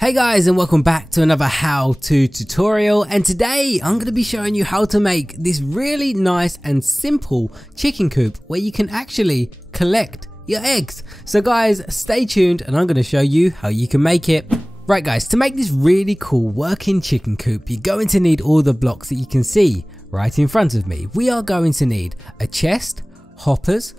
Hey guys and welcome back to another how to tutorial and today I'm going to be showing you how to make this really nice and simple chicken coop where you can actually collect your eggs. So guys stay tuned and I'm going to show you how you can make it. Right guys to make this really cool working chicken coop you're going to need all the blocks that you can see right in front of me. We are going to need a chest, hoppers,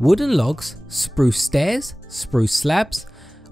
wooden logs, spruce stairs, spruce slabs,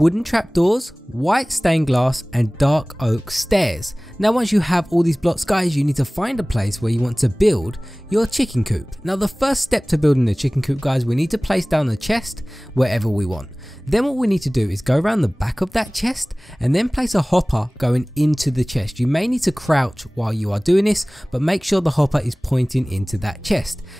wooden trapdoors, white stained glass and dark oak stairs. Now once you have all these blocks guys you need to find a place where you want to build your chicken coop. Now the first step to building the chicken coop guys we need to place down the chest wherever we want. Then what we need to do is go around the back of that chest and then place a hopper going into the chest. You may need to crouch while you are doing this but make sure the hopper is pointing into that chest.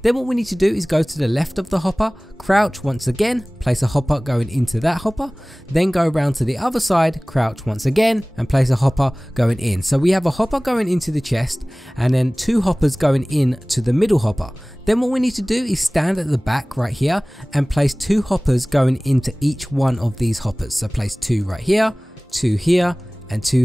Then what we need to do is go to the left of the hopper, crouch once again, place a hopper going into that hopper, then go around to the other side, crouch once again and place a hopper going in. So we have a hopper going into the chest and then two hoppers going in to the middle hopper. Then what we need to do is stand at the back right here and place two hoppers going into each one of these hoppers. So place two right here, two here, and two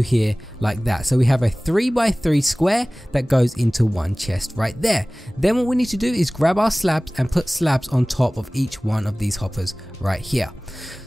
here like that. So we have a 3 by 3 square that goes into one chest right there. Then what we need to do is grab our slabs and put slabs on top of each one of these hoppers right here.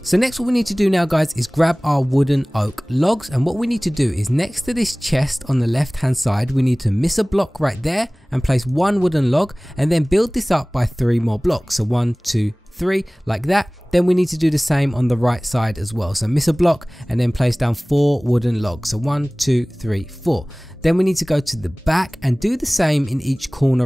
So next what we need to do now guys is grab our wooden oak logs and what we need to do is next to this chest on the left hand side we need to miss a block right there and place one wooden log and then build this up by three more blocks. So one, two, three like that then we need to do the same on the right side as well so miss a block and then place down four wooden logs so one two three four then we need to go to the back and do the same in each corner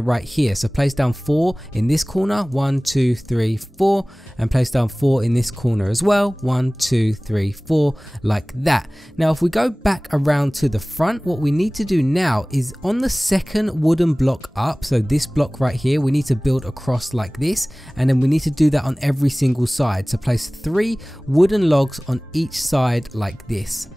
right here. So place down four in this corner, one, two, three, four, and place down four in this corner as well, one, two, three, four, like that. Now if we go back around to the front, what we need to do now is on the second wooden block up, so this block right here, we need to build across like this, and then we need to do that on every single side. So place three wooden logs on each side like this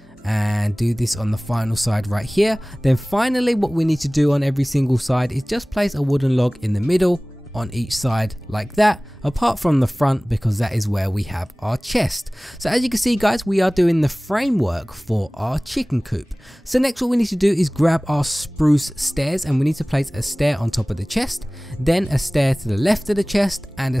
and do this on the final side right here. Then finally what we need to do on every single side is just place a wooden log in the middle on each side like that apart from the front because that is where we have our chest. So as you can see guys we are doing the framework for our chicken coop. So next what we need to do is grab our spruce stairs and we need to place a stair on top of the chest then a stair to the left of the chest and a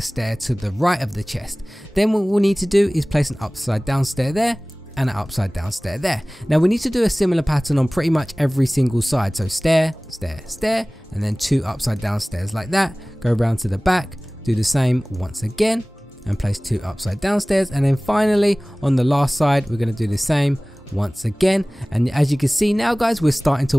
stair to the right of the chest. Then what we'll need to do is place an upside down stair there and an upside down stair there. Now we need to do a similar pattern on pretty much every single side. So stair, stair, stair, and then two upside down stairs like that. Go around to the back, do the same once again and place two upside down stairs. And then finally on the last side, we're going to do the same once again. And as you can see now guys we're starting to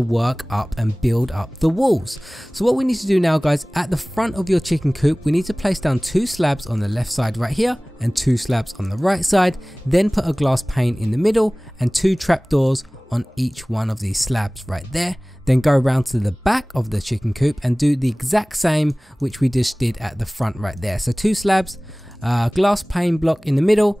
work up and build up the walls. So what we need to do now guys at the front of your chicken coop we need to place down two slabs on the left side right here and two slabs on the right side. Then put a glass pane in the middle and two trapdoors on each one of these slabs right there. Then go around to the back of the chicken coop and do the exact same which we just did at the front right there. So two slabs uh, glass pane block in the middle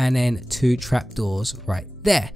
and then two trapdoors right there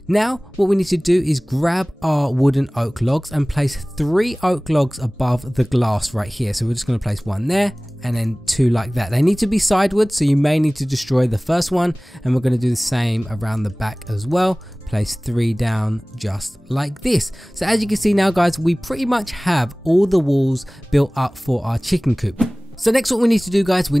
now what we need to do is grab our wooden oak logs and place three oak logs above the glass right here. So we're just going to place one there and then two like that. They need to be sideways so you may need to destroy the first one and we're going to do the same around the back as well. Place three down just like this. So as you can see now guys we pretty much have all the walls built up for our chicken coop. So next what we need to do guys, we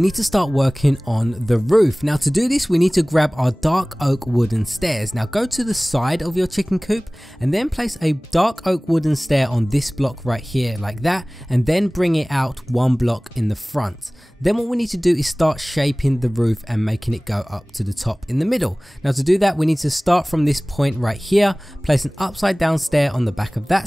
need to start working on the roof. Now to do this, we need to grab our dark oak wooden stairs. Now go to the side of your chicken coop and then place a dark oak wooden stair on this block right here like that and then bring it out one block in the front. Then what we need to do is start shaping the roof and making it go up to the top in the middle. Now to do that, we need to start from this point right here, place an upside down stair on the back of that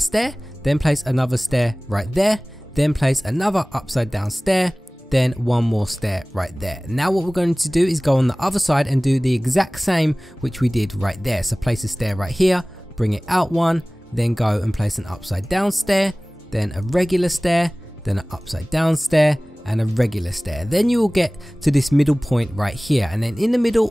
stair, then place another stair right there, then place another upside down stair then one more stair right there. Now what we're going to do is go on the other side and do the exact same which we did right there. So place a stair right here, bring it out one, then go and place an upside down stair, then a regular stair, then an upside down stair, and a regular stair. Then you will get to this middle point right here and then in the middle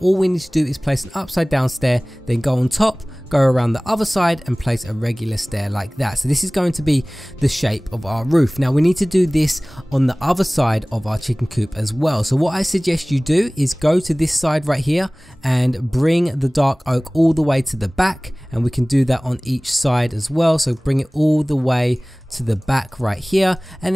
all we need to do is place an upside down stair then go on top go around the other side and place a regular stair like that. So this is going to be the shape of our roof. Now we need to do this on the other side of our chicken coop as well. So what I suggest you do is go to this side right here and bring the dark oak all the way to the back and we can do that on each side as well. So bring it all the way to the back right here and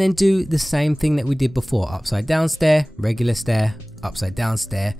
then do the same thing that we did before. Upside down stair regular stair upside down stair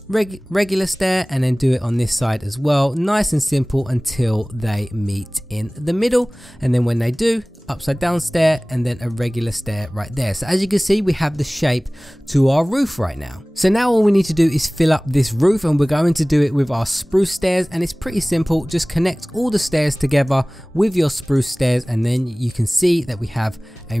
reg regular stair and then do it on this side as well. Nice and simple until they meet in the middle. And then when they do upside down stair and then a regular stair right there. So as you can see we have the shape to our roof right now. So now all we need to do is fill up this roof and we're going to do it with our spruce stairs. And it's pretty simple. Just connect all the stairs together with your spruce stairs. And then you can see that we have a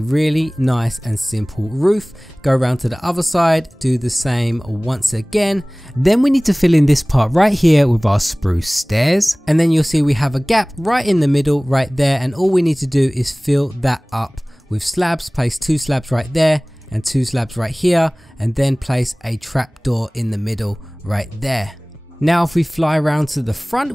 really nice and simple roof. Go around to the other side do the same once again. Then we need to fill in this part right here with our spruce stairs. And then you'll see we have a gap right in the middle right there. And all we need to do is fill that up with slabs. Place two slabs right there and two slabs right here and then place a trapdoor in the middle right there. Now if we fly around to the front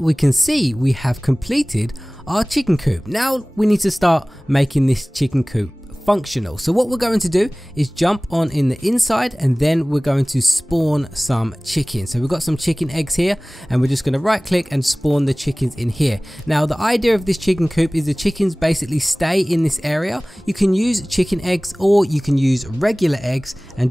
we can see we have completed our chicken coop. Now we need to start making this chicken coop functional. So what we're going to do is jump on in the inside and then we're going to spawn some chickens. So we've got some chicken eggs here and we're just going to right click and spawn the chickens in here. Now the idea of this chicken coop is the chickens basically stay in this area. You can use chicken eggs or you can use regular eggs and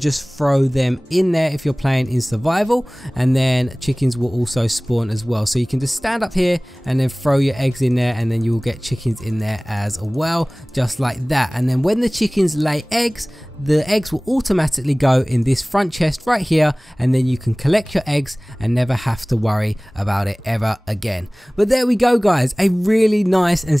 just throw them in there if you're playing in survival and then chickens will also spawn as well. So you can just stand up here and then throw your eggs in there and then you will get chickens in there as well just like that. And then when the the chickens lay eggs, the eggs will automatically go in this front chest right here and then you can collect your eggs and never have to worry about it ever again. But there we go guys, a really nice and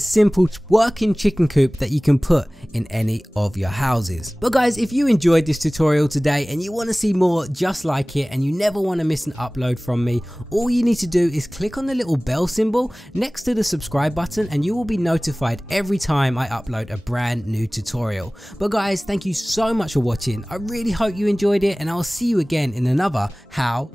simple working chicken coop that you can put in any of your houses. But guys, if you enjoyed this tutorial today and you want to see more just like it and you never want to miss an upload from me, all you need to do is click on the little bell symbol next to the subscribe button and you will be notified every time I upload a brand new tutorial. But guys, thank you so much for watching. I really hope you enjoyed it and I'll see you again in another how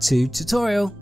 to tutorial.